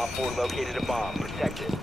Op 4 located a bomb. Protect it.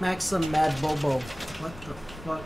Maxim Mad Bobo. What the fuck?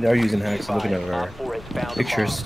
They are using hacks. Looking at Advised, our Op 4 has found a pictures.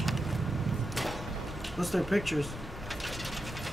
What's their pictures?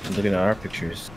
I'm looking at our pictures.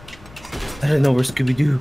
I don't know where Scooby Doo.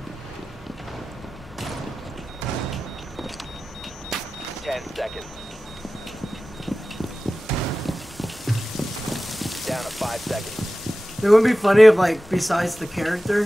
10 seconds. Down to 5 seconds. It would be funny if, like, besides the character,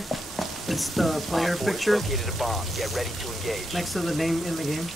it's the player Op 4 has picture located a bomb. Get ready to engage. next to the name in the game.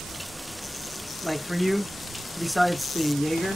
Like for you, besides the Jaeger.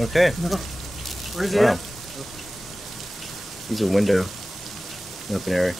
Okay. Where's he Wow. at? He's a window. Open area.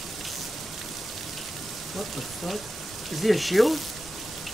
What the fuck? Is he a shield?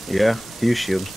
Yeah. Fuze shield.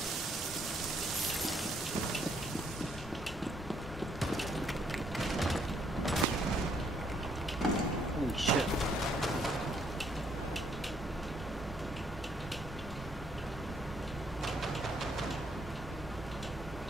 Holy shit.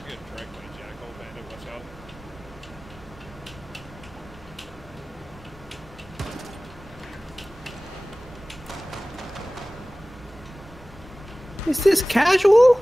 You're tracked by jackal bandit, watch out. Is this casual?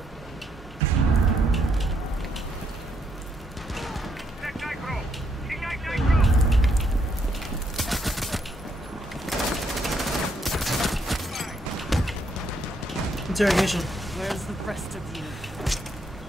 Interrogation. Where's the rest of you?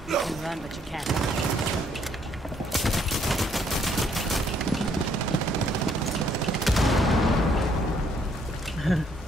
You can run, but you can't hide.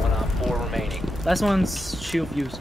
One Op 4 remaining. Last one's shield Fuze.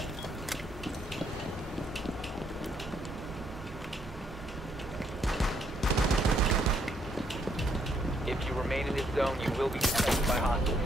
If you remain in this zone, you will be detected by hostiles.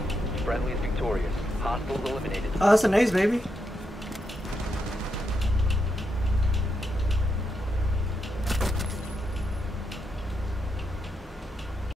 Friendly is victorious. Hostiles eliminated. Oh, that's a nice baby.